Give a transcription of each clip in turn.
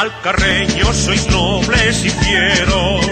Alcarreños sois nobles y fieros,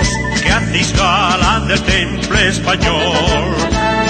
que hacéis gala del temple español.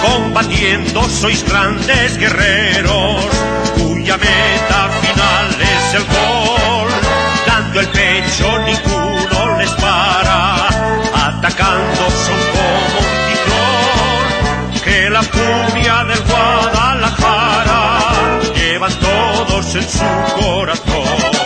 Combatiendo sois grandes guerreros, cuya meta final es el gol. Dando el pecho ninguno les para, atacando son como un tiflón. Que la furia del Guadalajara llevan todos en su corazón.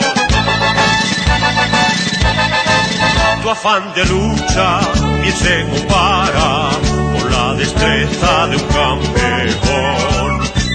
Afán de lucha bien se compara con la destreza de un campeón.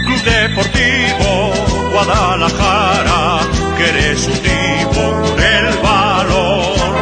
Club Deportivo Guadalajara, que eres un tipo con el valor,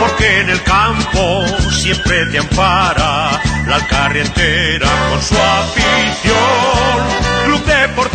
porque en el campo siempre te ampara la alcarria entera con su afición. Club Deportivo